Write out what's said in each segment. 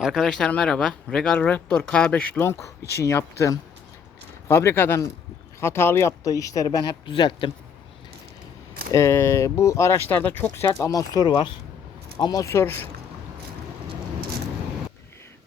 Arkadaşlar merhaba. Regal Raptor K5 Long için yaptığım fabrikadan hatalı yaptığı işleri ben hep düzelttim. Ee, bu araçlarda çok sert amasör var. Amasör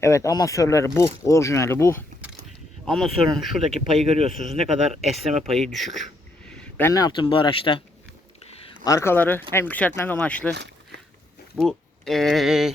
Evet amasörleri bu. Orijinali bu. Amasörün şuradaki payı görüyorsunuz. Ne kadar esneme payı düşük. Ben ne yaptım bu araçta? Arkaları hem yükseltmek amaçlı bu ee,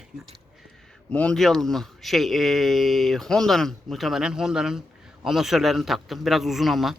Mondial mı? Şey ee, Honda'nın muhtemelen Honda'nın amasörlerini taktım. Biraz uzun ama.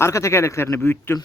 Arka tekerleklerini büyüttüm.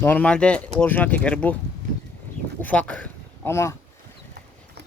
Normalde orijinal tekeri bu. Ufak ama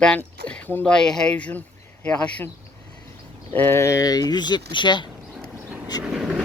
ben Hyundai Heiyun HH'ın ee, 170'e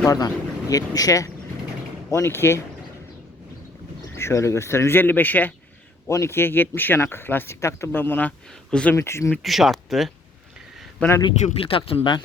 pardon 70'e 12 şöyle göstereyim 155'e 12 70 yanak lastik taktım ben buna. Hızı müthiş, müthiş arttı. Buna lityum pil taktım ben.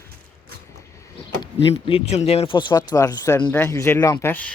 Lityum demir fosfat var üzerinde 150 amper.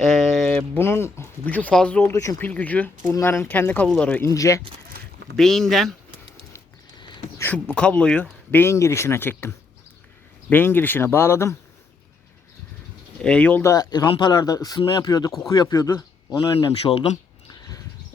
Ee, bunun gücü fazla olduğu için pil gücü bunların kendi kabloları ince. Beyinden şu kabloyu beyin girişine çektim. Beyin girişine bağladım. Ee, yolda rampalarda ısınma yapıyordu koku yapıyordu. Onu önlemiş oldum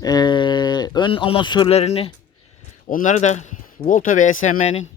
ee, ön amasörlerini onları da Volta ve SM'nin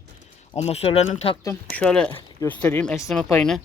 amasörlerini taktım. Şöyle göstereyim esneme payını.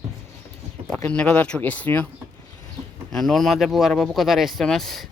Bakın ne kadar çok esniyor. Yani normalde bu araba bu kadar esnemez.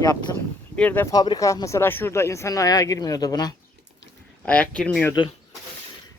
Yaptım. Bir de fabrika mesela şurada insanın ayağı girmiyordu buna. Ayak girmiyordu.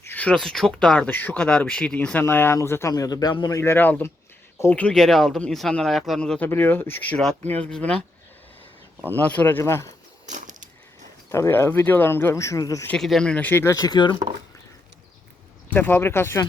Şurası çok dardı. Şu kadar bir şeydi. İnsanın ayağını uzatamıyordu. Ben bunu ileri aldım. Koltuğu geri aldım. İnsanlar ayaklarını uzatabiliyor. Üç kişi rahat biniyoruz biz buna. Ondan sonracıma tabii e, videolarımı görmüşsünüzdür. Çeki demirle şeyler çekiyorum. İşte fabrikasyon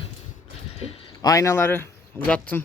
aynaları uzattım.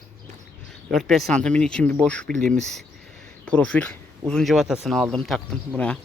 4-5 santimin için bir boş bildiğimiz profil. Uzun cıvatasını aldım taktım buna.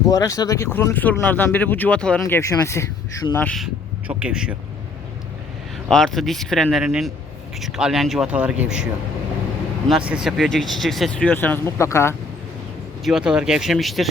Bu araçlardaki kronik sorunlardan biri bu cıvataların gevşemesi. Şunlar çok gevşiyor. Artı disk frenlerinin küçük alyan cıvataları gevşiyor. Bunlar ses yapıyor. Cık cık ses duyuyorsanız mutlaka civatalar gevşemiştir.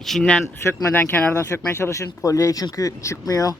İçinden sökmeden kenardan sökmeye çalışın. Polyeyi çünkü çıkmıyor.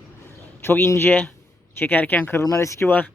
Çok ince. Çekerken kırılma riski var.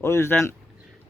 O yüzden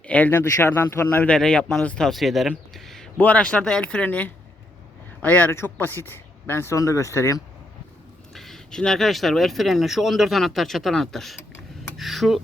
eline dışarıdan tornavida ile yapmanızı tavsiye ederim. Bu araçlarda el freni ayarı çok basit. Ben size onu da göstereyim. Şimdi arkadaşlar bu el freninin şu 14 anahtar çatal anahtar. Şu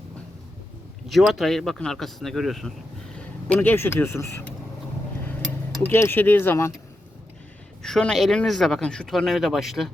civatayı bakın arkasında görüyorsunuz. Bunu gevşetiyorsunuz. Bu gevşediği zaman şunu elinizle bakın şu tornavida başlı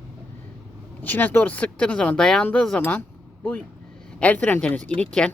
içine doğru sıktığınız zaman dayandığı zaman bu el fren tenisi ilikken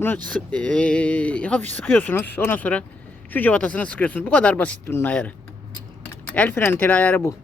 bunu sı- eee, hafif sıkıyorsunuz. Ondan sonra şu cıvatasını sıkıyorsunuz. Bu kadar basit bunun ayarı. El freni teli ayarı bu.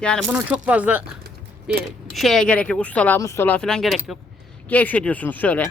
Yani bunun çok fazla bir şeye gerek yok. Ustalığa mustalığa falan gerek yok. Gevşetiyorsunuz şöyle.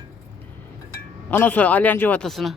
Ondan sonra alyan cıvatasını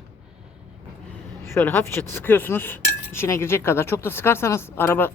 Şöyle hafifçe sıkıyorsunuz. İçine girecek kadar. Çok da sıkarsanız araba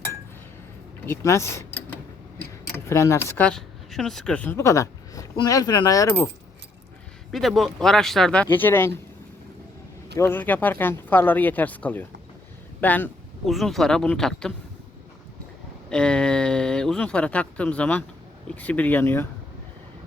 gitmez. Frenler sıkar. Şunu sıkıyorsunuz. Bu kadar. Bunun el fren ayarı bu. Bir de bu araçlarda geceleyin yolculuk yaparken farları yetersiz kalıyor. Ben uzun fara bunu taktım. Ee, uzun fara taktığım zaman ikisi bir yanıyor.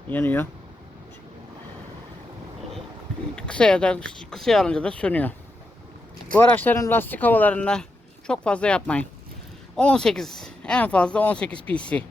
Yanıyor. Kısaya da kısaya alınca da sönüyor. Bu araçların lastik havalarında çok fazla yapmayın. 18 en fazla 18 PC.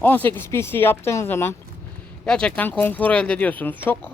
18 PC yaptığınız zaman gerçekten konfor elde ediyorsunuz. Çok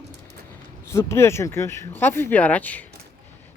zıplıyor çünkü. Hafif bir araç.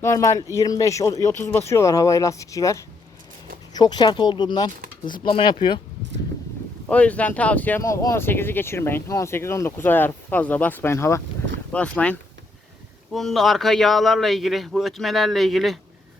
Normal 25 30 basıyorlar havayı lastikçiler. Çok sert olduğundan zıplama yapıyor. O yüzden tavsiyem 18'i geçirmeyin. 18 19 ayar fazla basmayın hava basmayın. Bunun da arka yağlarla ilgili, bu ötmelerle ilgili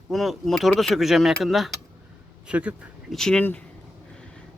bunu motoru da sökeceğim yakında. Söküp içinin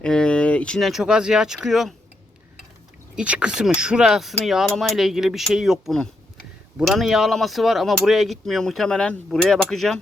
eee, içinden çok az yağ çıkıyor. İç kısmı şurasını yağlama ile ilgili bir şey yok bunun. Buranın yağlaması var ama buraya gitmiyor muhtemelen. Buraya bakacağım.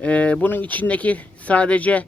Eee, bunun içindeki sadece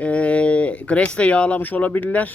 eee gresle yağlamış olabilirler.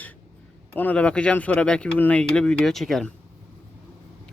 Ona da bakacağım sonra belki bununla ilgili bir video çekerim.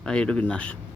Hayırlı günler.